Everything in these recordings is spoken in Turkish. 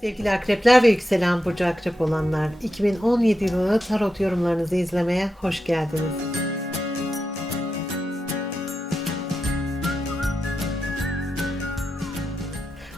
Sevgili akrepler ve yükselen burcu akrep olanlar, 2017 yılı tarot yorumlarınızı izlemeye hoş geldiniz.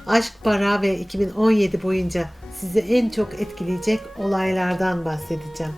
Aşk, para ve 2017 boyunca sizi en çok etkileyecek olaylardan bahsedeceğim.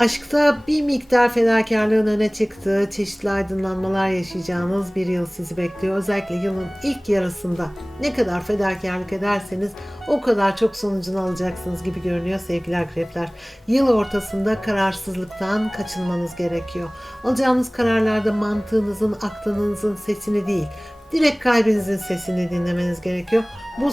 Aşkta bir miktar fedakarlığın öne çıktığı, çeşitli aydınlanmalar yaşayacağınız bir yıl sizi bekliyor. Özellikle yılın ilk yarısında ne kadar fedakarlık ederseniz o kadar çok sonucunu alacaksınız gibi görünüyor sevgili akrepler. Yıl ortasında kararsızlıktan kaçınmanız gerekiyor. Alacağınız kararlarda mantığınızın, aklınızın sesini değil, direkt kalbinizin sesini dinlemeniz gerekiyor. Bu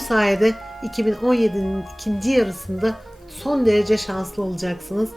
sayede 2017'nin ikinci yarısında son derece şanslı olacaksınız.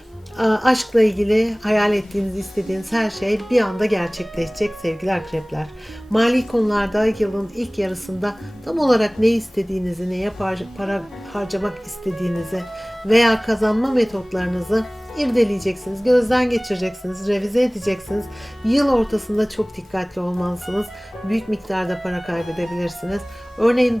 Aşkla ilgili hayal ettiğiniz, istediğiniz her şey bir anda gerçekleşecek sevgili akrepler. Mali konularda yılın ilk yarısında tam olarak ne istediğinizi, neye par- para harcamak istediğinizi veya kazanma metotlarınızı irdeleyeceksiniz, gözden geçireceksiniz, revize edeceksiniz. Yıl ortasında çok dikkatli olmalısınız. Büyük miktarda para kaybedebilirsiniz. Örneğin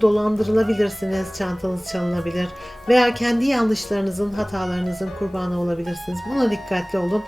dolandırılabilirsiniz, çantanız çalınabilir veya kendi yanlışlarınızın, hatalarınızın kurbanı olabilirsiniz. Buna dikkatli olun.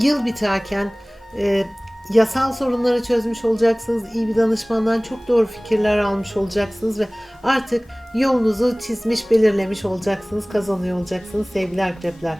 Yıl biterken e, yasal sorunları çözmüş olacaksınız. İyi bir danışmandan çok doğru fikirler almış olacaksınız ve artık yolunuzu çizmiş, belirlemiş olacaksınız, kazanıyor olacaksınız sevgili akrepler.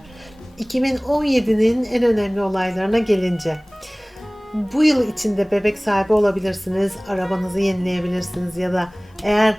2017'nin en önemli olaylarına gelince bu yıl içinde bebek sahibi olabilirsiniz, arabanızı yenileyebilirsiniz ya da eğer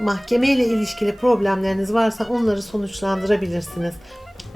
mahkeme ile ilişkili problemleriniz varsa onları sonuçlandırabilirsiniz.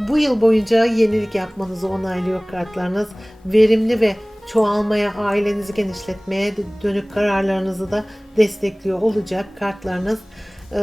Bu yıl boyunca yenilik yapmanızı onaylıyor kartlarınız. Verimli ve çoğalmaya, ailenizi genişletmeye dönük kararlarınızı da destekliyor olacak kartlarınız.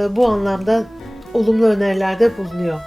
Bu anlamda olumlu önerilerde bulunuyor.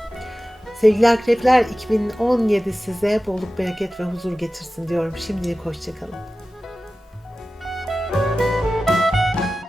Sevgili akrepler 2017 size bolluk, bereket ve huzur getirsin diyorum. Şimdilik hoşçakalın.